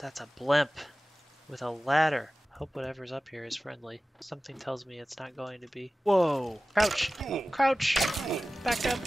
That's a blimp with a ladder. Hope whatever's up here is friendly. Something tells me it's not going to be. Whoa! Crouch! Crouch! Back up!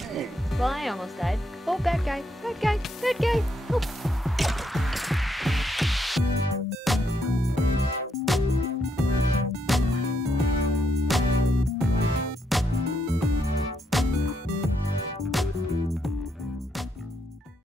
Well, I almost died. Oh, bad guy, bad guy, bad guy.